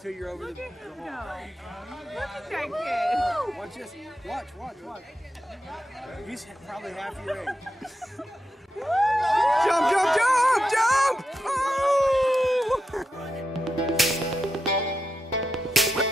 till you're over Look the, at the him hole. go. Look at that kid. Watch this. Watch, watch, watch. He's probably half your age. jump, jump, jump, jump! Oh!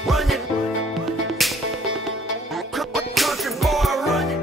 Run it. Country boy, run it.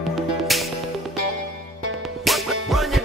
Run it.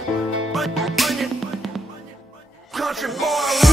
Run, run it. Country boy, run it.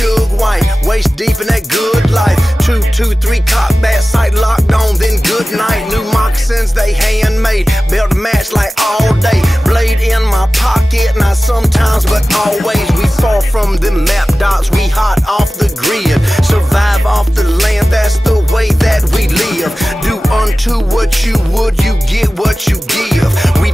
Like White, waist deep in that good life. Two, two, three, cock back, sight locked on, then good night. New moccasins, they handmade, belt match like all day. Blade in my pocket, not sometimes, but always. We far from the map dots, we hot off the grid. Survive off the land, that's the way that we live. Do unto what you would, you get what you give. We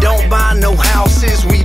don't buy no houses, we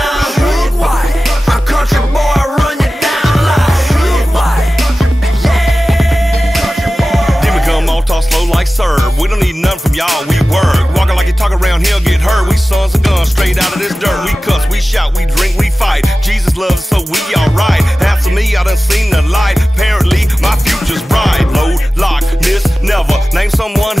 from y'all, we work. Walking like you talk around here, get hurt. We sons of guns straight out of this dirt. We cuss, we shout, we drink, we fight. Jesus loves us, so we alright. After me, I done seen the light. Apparently, my future's bright. Load, lock, miss, never. Name someone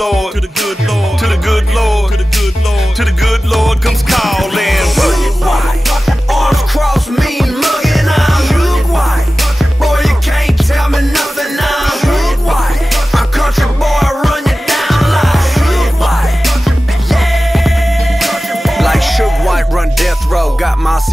Lord, to the good Lord, to the good Lord, to the good Lord, to the good Lord. Comes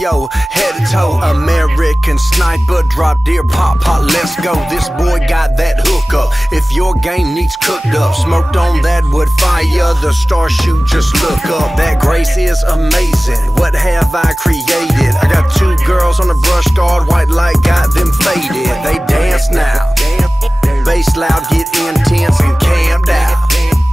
got head to toe. American sniper, drop deer, pop, pop, let's go. This boy got that hook up. If your game needs cooked up, smoked on that wood fire, the star shoot, just look up. That grace is amazing. What have I created? I got two girls on the brush guard, white light got them faded.